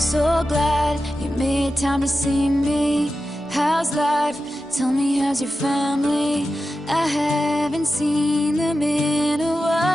so glad you made time to see me. How's life? Tell me, how's your family? I haven't seen them in a while.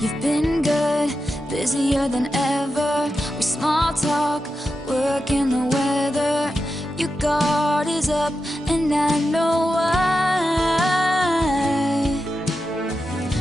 You've been good, busier than ever. We small talk, work in the weather. Your guard is up, and I know why.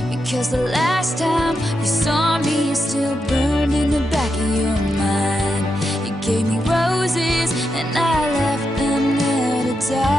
Because the last time. sad.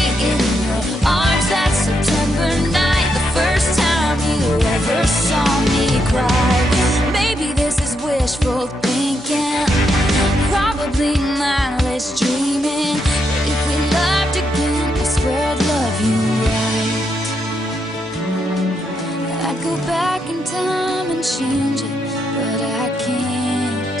back in time and change it, but I can't.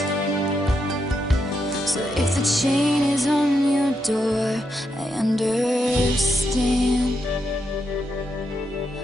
So if the chain is on your door, I understand.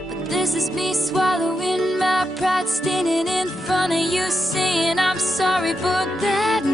But this is me swallowing my pride, standing in front of you, saying I'm sorry, for that.